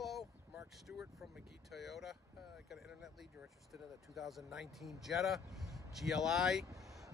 Hello, Mark Stewart from McGee Toyota. Uh, I got an internet lead. You're interested in a 2019 Jetta GLI.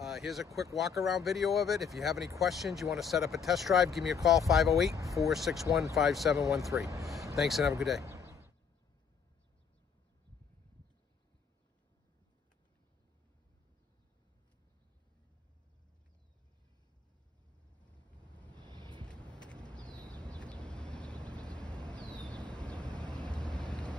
Uh, here's a quick walk around video of it. If you have any questions, you want to set up a test drive, give me a call 508 461 5713. Thanks and have a good day.